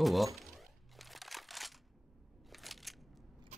Oh, well.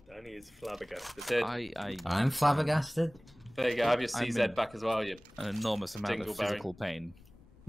Danny is flabbergasted. I, I I'm flabbergasted. There you go. Have your I'm CZ back as well. You. an enormous amount of physical pain.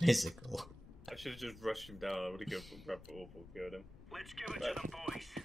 Physical. I should have just rushed him down. I would have gone for grab for awful, killed him. Let's give it to them, boys.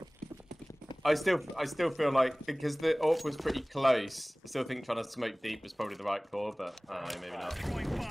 I still, I still feel like because the AWP was pretty close. I still think trying to smoke deep was probably the right call, but I don't know, maybe not.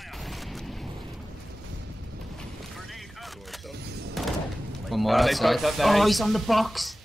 One more Uh, outside. poked up there. Oh, he's on the box.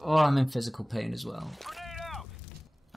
Oh, I'm in physical pain as well.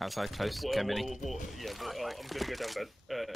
Outside close, Whoa, get whoa, mini. whoa, whoa, yeah, whoa, uh, I'm gonna go down bed. Uh,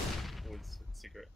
towards secret.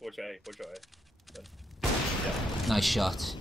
Watch A, watch A. Nice shot.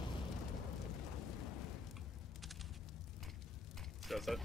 Outside.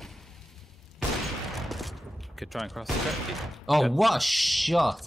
Could try and cross the cut. Oh, Good. what a shot.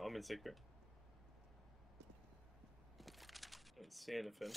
Oh, I'm in secret. Don't see anything.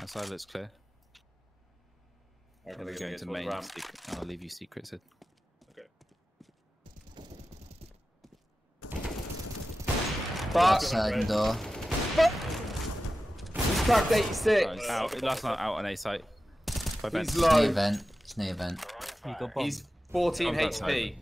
Outside looks clear. I And reckon we're they're going gonna to go main. towards ramp. Secret. I'll leave you secrets. Sid. Okay. Fuck! Outside door. He's cracked 86. Nice. Out, last night out on A site. By Ben. He's It's near event. It's near event. You got bomb. He's 14 On that HP.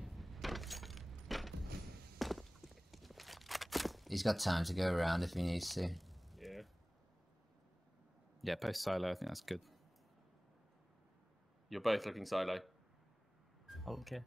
He's got time to go around if he needs to. Yeah. Yeah, post silo. I think that's good. You're both looking silo. Okay.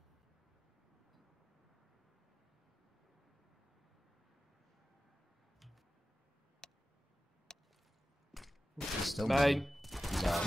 He's still Main. He's out.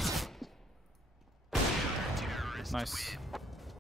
Nice.